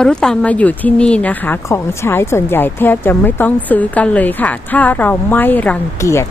อรุตานมาอยู่ที่นี่นะคะ ของใช้ส่วนใหญ่แทบจะไม่ต้องซื้อกันเลยค่ะ ถ้าเราไม่รังเกียจ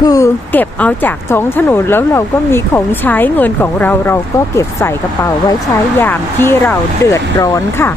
คือเก็บเอาจากท้องถนนแล้วเราก็มีของใช้เงินของเราเราก็เก็บใส่กระเป๋าไว้ใช้ยามที่เราเดือดร้อนค่ะ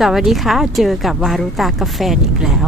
สวัสดีค่ะ เจอกับวารุตากาแฟอีกแล้ว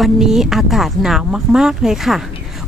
วันนี้อากาศหนาวมาก ๆ เลยค่ะ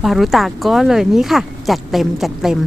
วารุตาก็เลยนี่ค่ะ จัดเต็มจัดเต็ม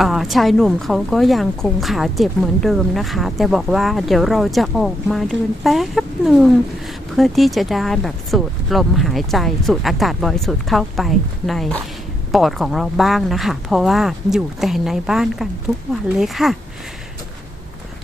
อ่อชายหนุ่มเขาก็ยังคงขาเจ็บเหมือนเดิมนะคะ แต่บอกว่าเดี๋ยวเราจะออกมาเดินแป๊บหนึ่งเพื่อที่จะได้แบบสูดลมหายใจสูดอากาศบริสุทธิ์เข้าไปในปอดของเราบ้างนะคะ เพราะว่าอยู่แต่ในบ้านกันทุกวันเลยค่ะ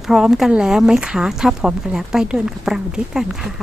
พร้อมกันแล้วไหมคะ ถ้าพร้อมกันแล้วไปเดินกับเราด้วยกันค่ะ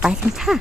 ไปกันค่ะ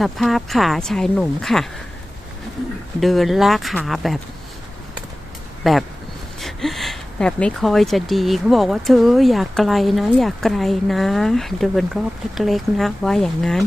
สภาพขาชายหนุ่มค่ะ เดินลากขาแบบแบบ แบบไม่ค่อยจะดีเขาบอกว่าเธออย่าไกลนะ อย่าไกลนะ เดินรอบเล็กๆนะ ว่าอย่างนั้น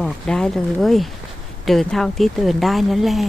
บอกได้เลย เดินเท่าที่เดินได้นั่นแหละ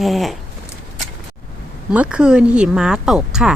เมื่อคืนหิมะตกค่ะ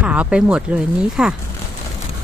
ขาวไปหมดเลยนี้ค่ะ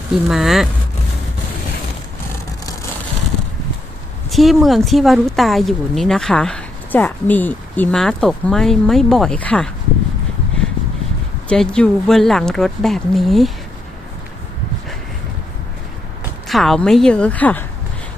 หิมะที่เมืองที่วารุตาอยู่นี่นะคะ จะมีหิมะตกไม่ไม่บ่อยค่ะ จะอยู่บนหลังรถแบบนี้ ขาวไม่เยอะค่ะ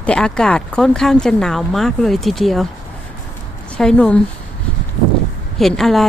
แต่อากาศค่อนข้างจะหนาวมากเลยทีเดียว ใชายหนุ่มเห็นอะไร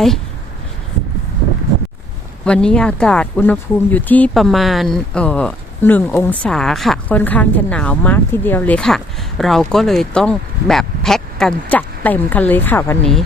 วันนี้อากาศอุณหภูมิอยู่ที่ประมาณเอ่อหนึ่งองศาค่ะ ค่อนข้างจะหนาวมากทีเดียวเลยค่ะ เราก็เลยต้องแบบแพ็คกันจัดเต็มกันเลยค่ะวันนี้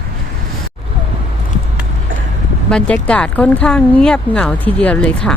บรรยากาศค่อนข้างเงียบเหงาทีเดียวเลยค่ะ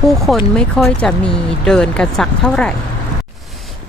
ผู้คนไม่ค่อยจะมีเดินกันสักเท่าไหร่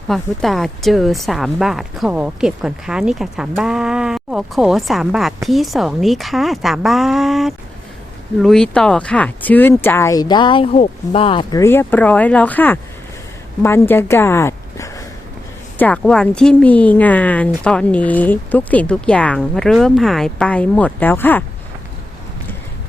วารุตาเจอสามบาทขอเก็บก่อนค่ะนี่ค่ะสามบาท ขอโขสามบาทที่สองนี่ค่ะสามบาท ลุยต่อค่ะ ชื่นใจได้ 6 บาทเรียบร้อยแล้วค่ะ บรรยากาศ จากวันที่มีงานตอนนี้ทุกสิ่งทุกอย่างเริ่มหายไปหมดแล้วค่ะ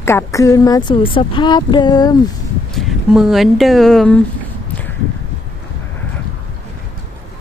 กลับคืนมาสู่สภาพเดิม เหมือนเดิม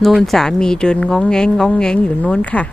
นูนสามีเดินงองแงงงองแงงอยู่นู้นค่ะ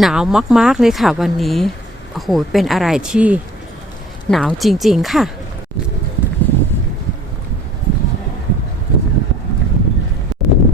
หนาวมาก ๆ เลยค่ะวันนี้ โอ้โห เป็นอะไรที่หนาวจริง ๆ ค่ะ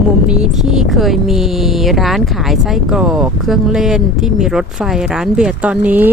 มุมนี้ที่เคยมีร้านขายไส้กรอกเครื่องเล่นที่มีรถไฟร้านเบียร์ตอนนี้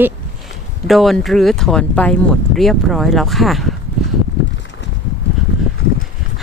โดนรื้อถอนไปหมดเรียบร้อยแล้วค่ะ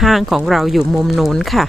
ห้างของเราอยู่มุมนู้นค่ะ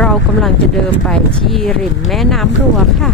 เรากำลังจะเดินไปที่ริมแม่น้ำรัวค่ะ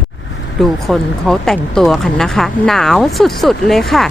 ดูคนเขาแต่งตัวกันนะคะ หนาวสุดๆเลยค่ะ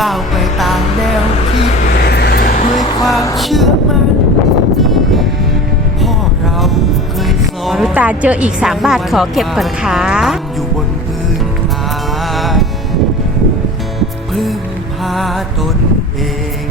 ก้าวไปตามแนวคิดด้วยความเชื่อมั่นพ่อเราเคยสอวานรุตาเจออีก 3 บาทขอเก็บก่อนค่ะตั้งอยู่บนพื้นฐานพึ่งพาตนเอง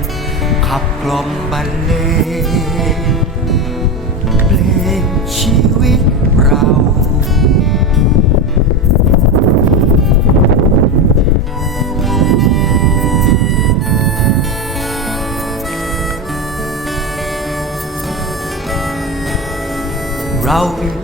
ขับกล่อมบรรเลง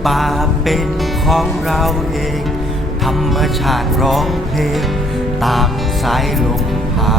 ป่าเป็นของเราเอง ธรรมชาติร้องเพลง ตามสายลมพา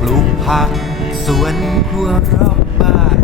ปลูกผักสวนครัวรอบบ้าน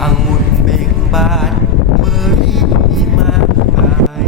องุ่นเบ่งบานเบอร์รี่มีมากมาย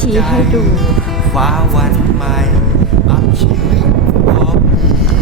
ชี้ให้ดูฟ้าวันใหม่อัพชีวิตพอเพียง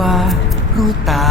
ว่ารู้ตา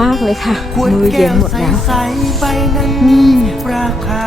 มาก ๆ เลยค่ะขวดมือแก้เย็นวหมดแล้วใสๆใบนั้นอืมีมราคา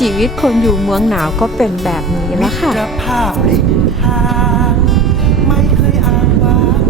ชีวิตคนอยู่เมืองหนาวก็เป็นแบบนี้แล้วค่ะมิตรภาพริมทางไม่เคยอ้างว้าง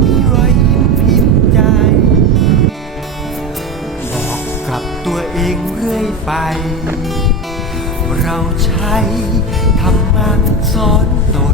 มีรอยยิ้มพิมพ์ใจบอกกับตัวเองเรื่อยไป เราใช้ธรรมะสอนตน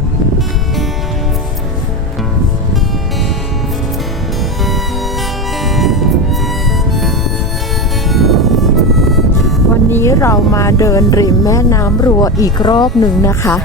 เรามาเดินริมแม่น้ำรัวอีกรอบหนึ่งนะคะ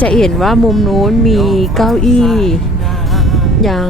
จะเห็นว่ามุมนู้นมีเก้าอี้ยัง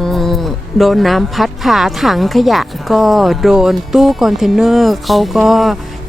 โดนน้ำพัดพาถังขยะก็โดนตู้คอนเทนเนอร์เขาก็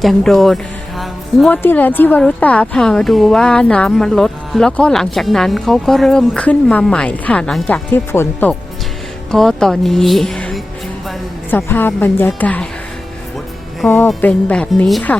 ยังโดน งวดที่แล้วที่วรุตาพามาดูว่าน้ำมันลด แล้วก็หลังจากนั้นเขาก็เริ่มขึ้นมาใหม่ค่ะหลังจากที่ฝนตก ก็ตอนนี้สภาพบรรยากาศ ก็เป็นแบบนี้ค่ะ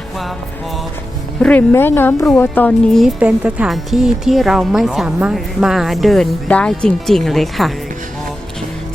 ริมแม่น้ำรัวตอนนี้เป็นสถานที่ที่เราไม่สามารถมาเดินได้จริง ๆ เลยค่ะ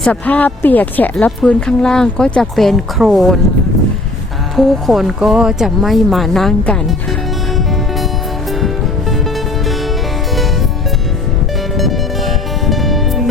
สภาพเปียกแฉะและพื้นข้างล่างก็จะเป็นโครน ผู้คนก็จะไม่มานั่งกัน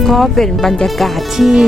ก็เป็นบรรยากาศที่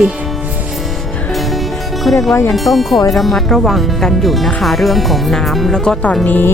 เขาเรียกว่ายังต้องคอยระมัดระวังกันอยู่นะคะ เรื่องของน้ำแล้วก็ตอนนี้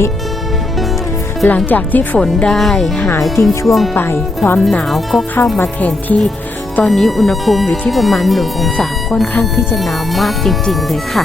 หลังจากที่ฝนได้หายทิ้งช่วงไป ความหนาวก็เข้ามาแทนที่ ตอนนี้อุณหภูมิอยู่ที่ประมาณหนึ่งองศาค่อนข้างที่จะหนาวมากจริงๆเลยค่ะ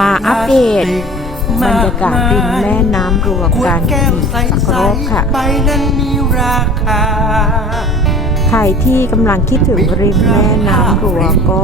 มาอัปเดตบรรยากาศริมแม่น้ำรวขวกัดนแก้วอีกใสสักรอบค่ะๆ ใครที่กำลังคิดถึงริมแม่น้ำรัวก็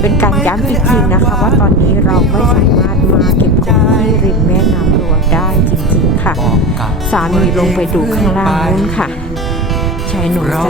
เป็นการย้ำอีกทีนะคะว่าตอนนี้เราไม่สามารถมาเก็บของที่ริมแม่น้ำรัวได้จริงๆค่ะ สามีลงไปดูข้างล่างนู้นค่ะชายหนุ่มใจ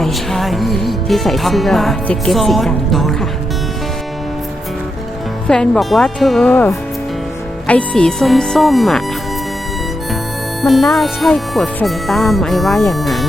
ที่ใส่เสื้อแจ็คเก็ตสีดำนู้นค่ะ แฟนบอกว่าเธอ ไอสีส้มๆอะ มันน่าใช่ขวดแฟนต้าไหมว่าอย่างนั้น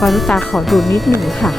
วารุตาขอดูนิดหนึ่งค่ะ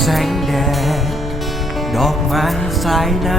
แสงแดดดอกไม้สายน้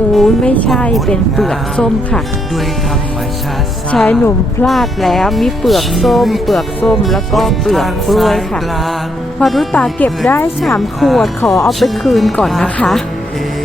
อูยไม่ใช่เป็นเปลือกส้มค่ะำด้วยธรรมชาติชายหนุ่มพลาดแล้วมีเปลือกส้ม เปลือกส้มแล้วก็เปลือกกล้วยค่ะพอรุตาเก็บได้สามขวดขอเอาไปคืนก่อนนะคะ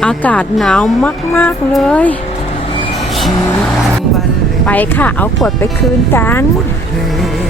อากาศหนาวมาก ๆ เลยชีวิตจึงบรรเลงไปค่ะเอาขวดไปคืนกันเพล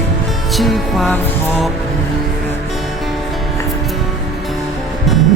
งชื่อความพอเ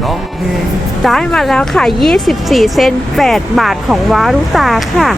ร้องเพลง ได้มาแล้วค่ะ 24 เซน8 บาทของวารุตาค่ะ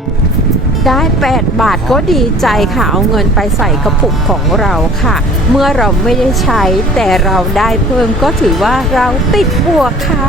ได้ 8 บาทก็ดีใจค่ะ เอาเงินไปใส่กระปุกของเราค่ะ เมื่อเราไม่ได้ใช้แต่เราได้เพิ่มก็ถือว่าเราติดบวกค่ะ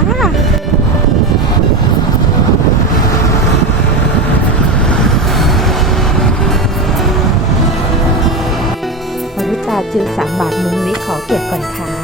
วารุตาเจอสามบาทมุมนี้ขอเก็บก่อนค่ะ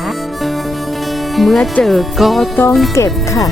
เมื่อเจอก็ต้องเก็บค่ะ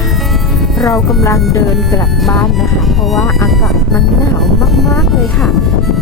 เรากำลังเดินกลับบ้านนะคะ เพราะว่าอากาศมันหนาวมากๆเลยค่ะ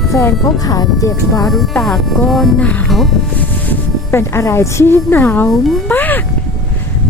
แฟนก็ขาเจ็บวารุตาก็หนาว เป็นอะไรที่หนาวมาก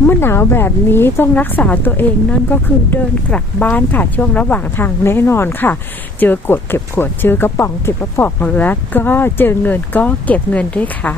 เมื่อหนาวแบบนี้ต้องรักษาตัวเองนั่นก็คือเดินกลับบ้านค่ะช่วงระหว่างทางแน่นอนค่ะ เจอกวดเก็บขวดเจอกระป๋องเก็บกระป๋องแล้วก็เจอเงินก็เก็บเงินด้วยค่ะ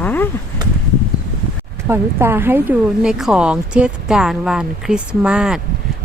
พอรุตาให้ดูในของเทศกาลวันคริสต์มาส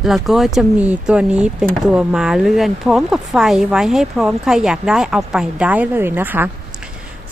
แล้วก็จะมีตัวนี้เป็นตัวมาเลื่อน พร้อมกับไฟไว้ให้พร้อมใครอยากได้เอาไปได้เลยนะคะ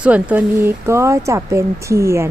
ส่วนตัวนี้ก็จะเป็นเทียน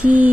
ที่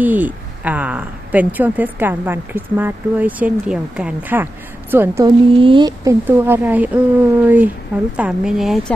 อ่าเป็นช่วงเทศกาลวันคริสต์มาสด้วยเช่นเดียวกันค่ะ ส่วนตัวนี้เป็นตัวอะไรเอ่ยมารุตามไม่แน่ใจ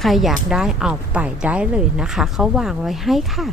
ใครอยากได้เอาไปได้เลยนะคะ เขาวางไว้ให้ค่ะ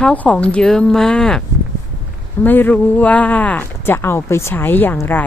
ข้าวของเยอะมาก ไม่รู้ว่าจะเอาไปใช้อย่างไร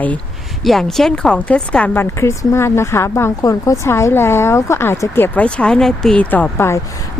อย่างเช่นของเทศกาลวันคริสต์มาสนะคะ บางคนก็ใช้แล้วก็อาจจะเก็บไว้ใช้ในปีต่อไป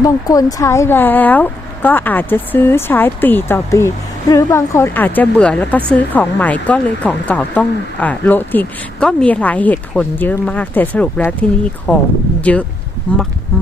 บางคนใช้แล้วก็อาจจะซื้อใช้ปีต่อปี หรือบางคนอาจจะเบื่อแล้วก็ซื้อของใหม่ก็เลยของเก่าต้องอโละทิ้ง ก็มีหลายเหตุผลเยอะมาก แต่สรุปแล้วที่นี่ของเยอะ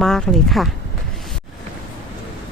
มาก ๆ เลยค่ะ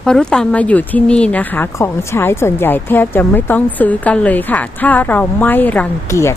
พอรุตานมาอยู่ที่นี่นะคะ ของใช้ส่วนใหญ่แทบจะไม่ต้องซื้อกันเลยค่ะ ถ้าเราไม่รังเกียจ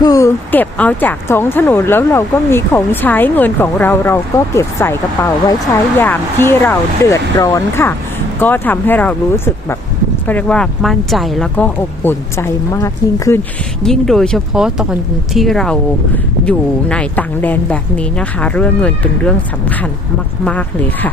คือเก็บเอาจากท้องถนนแล้วเราก็มีของใช้เงินของเราเราก็เก็บใส่กระเป๋าไว้ใช้ยามที่เราเดือดร้อนค่ะ ก็ทำให้เรารู้สึกแบบ็เรียกว่ามั่นใจแล้วก็อบอุ่นใจมากยิ่งขึ้น ยิ่งโดยเฉพาะตอนที่เราอยู่ในต่างแดนแบบนี้นะคะ เรื่องเงินเป็นเรื่องสำคัญมาก ๆ เลยค่ะ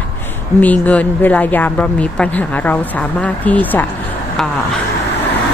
มีเงินเวลายามเรามีปัญหาเราสามารถที่จะ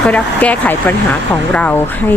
ก็รับแก้ไขปัญหาของเราให้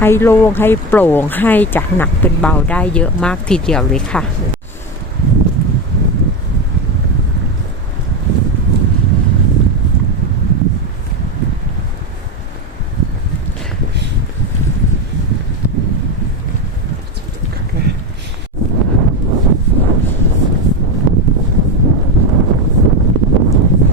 ให้โล่งให้โปร่งให้จากหนักเป็นเบาได้เยอะมากทีเดียวเลยค่ะ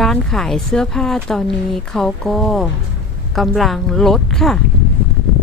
ร้านขายเสื้อผ้าตอนนี้เขาก็กำลังลดค่ะ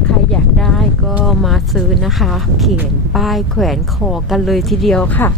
ใครอยากได้ก็มาซื้อนะคะ เขียนป้ายแขวนคอกันเลยทีเดียวค่ะ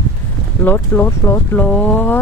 ลดลดลดล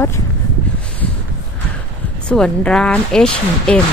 ด ส่วนร้าน H&M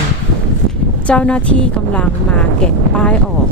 เจ้าหน้าที่กำลังมาเก็บป้ายออก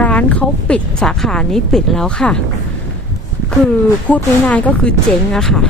ร้านเขาปิดสาขานี้ปิดแล้วค่ะ คือพูดง่ายๆก็คือเจ๊งอะค่ะ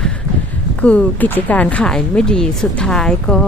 คือกิจการขายไม่ดีสุดท้ายก็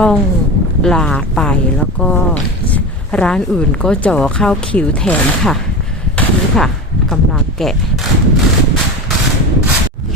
ต้องลาไปแล้วก็ร้านอื่นก็จ่อเข้าคิวแทนค่ะ นี่ค่ะกำลังแกะ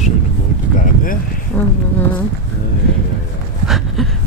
Schöne Mode da, ne? อือหือ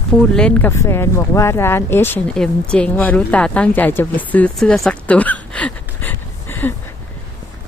พูดเล่นกับแฟนบอกว่าร้าน H&M เจ๊งว่ารุตาตั้งใจจะไปซื้อเสื้อสักตัว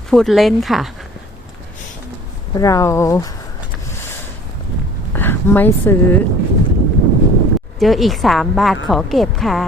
พูดเล่นค่ะ เรา ไม่ซื้อ เจออีกสามบาทขอเก็บค่ะ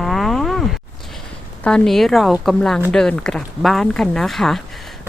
ตอนนี้เรากำลังเดินกลับบ้านกันนะคะ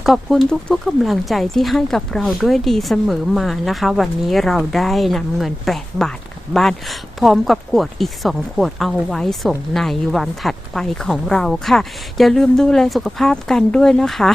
ขอบคุณทุกๆกำลังใจที่ให้กับเราด้วยดีเสมอมานะคะ วันนี้เราได้นำเงิน 8 บาทกลับบ้าน พร้อมกับขวดอีก 2 ขวดเอาไว้ส่งในวันถัดไปของเราค่ะ อย่าลืมดูแลสุขภาพกันด้วยนะคะ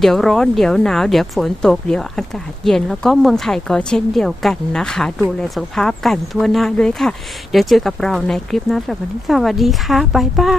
เดี๋ยวร้อนเดี๋ยวหนาว เดี๋ยวฝนตกเดี๋ยวอากาศเย็น แล้วก็เมืองไทยก็เช่นเดียวกันนะคะ ดูแลสุขภาพกันทั่วหน้าด้วยค่ะ เดี๋ยวเจอกับเราในคลิปหน้าสำหรับวันนี้สวัสดีค่ะบ๊ายบา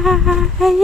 ย